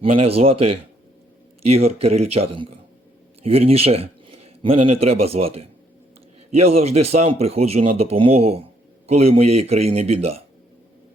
Мене звати Ігор Кирильчатенко. Вірніше, мене не треба звати. Я завжди сам приходжу на допомогу, коли в моєї країни біда.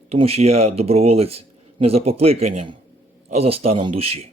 Тому що я доброволець не за покликанням, а за станом душі.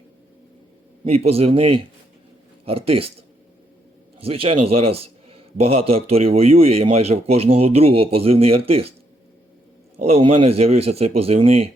Мій позивний артист. Звичайно, зараз багато акторів воює і майже в кожного другого позивний артист. Але у мене з'явився цей позивний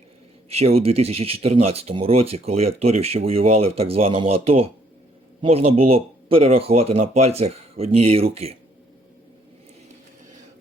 ще у 2014 році, коли акторів, що воювали в так званому АТО, можна було перерахувати на пальцях однієї руки.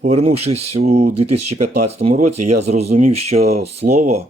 Повернувшись у 2015 році, я зрозумів, що слово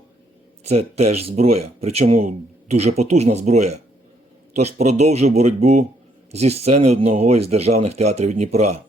це теж зброя, причому дуже потужна зброя. Тож продовжив боротьбу зі сцени одного із державних театрів Дніпра,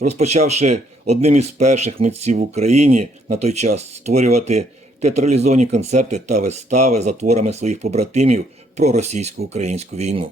розпочавши одним із перших митців в Україні на той час створювати театралізовані концерти та вистави за творами своїх побратимів про російсько-українську війну.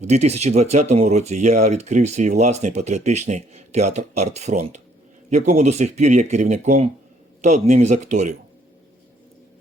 В 2020 році я відкрив свій власний патріотичний театр Артфронт, в якому до сих пір є керівником та одним із акторів.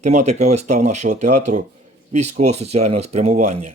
Тематика вистав нашого театру військово-соціального спрямування.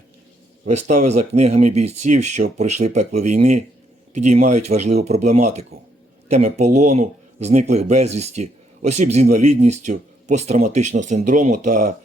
Вистави за книгами бійців, що пройшли пекло війни, підіймають важливу проблематику: теми полону, зниклих безвісті, осіб з інвалідністю, посттравматичного синдрому та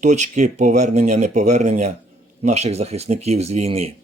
точки повернення-неповернення наших захисників з війни.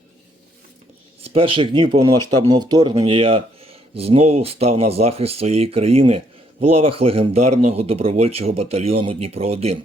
З перших днів повномасштабного вторгнення я знову став на захист своєї країни в лавах легендарного добровольчого батальйону Дніпро 1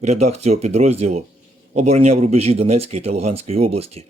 В рядах цього підрозділу обороняв рубежі Донецької та Луганської області,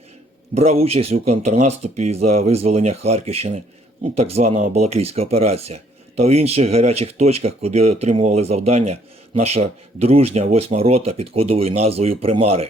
брав участь у контрнаступі за визволення Харківщини, ну, так звана Балаклійська операція, та в інших гарячих точках, куди отримували завдання наша дружня восьма рота під кодовою назвою Примари,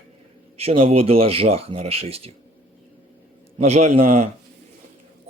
що наводила жах на рашистів. На жаль, на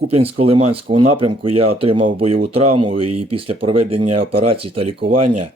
Куп'янсько-Лиманському напрямку я отримав бойову травму і після проведення операцій та лікування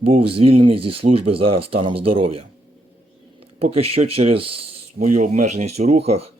був звільнений зі служби за станом здоров'я. Поки що через мою обмеженість у рухах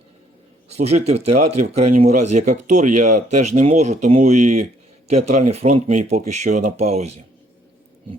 служити в театрі, в крайньому разі як актор, я теж не можу, тому і театральний фронт мій поки що на паузі.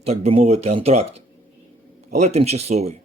Так би мовити, антракт. Але тимчасовий.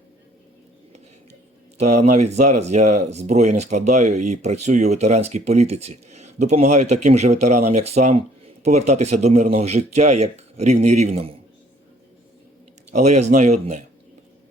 Та навіть зараз я зброї не складаю і працюю у ветеранській політиці. Допомагаю таким же ветеранам, як сам, повертатися до мирного життя як рівний рівному. Але я знаю одне: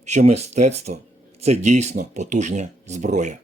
що мистецтво це дійсно потужна зброя.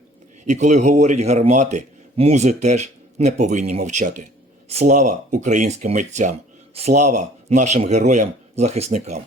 І коли говорять гармати, музи теж не повинні мовчати. Слава українським митцям! Слава нашим героям-захисникам!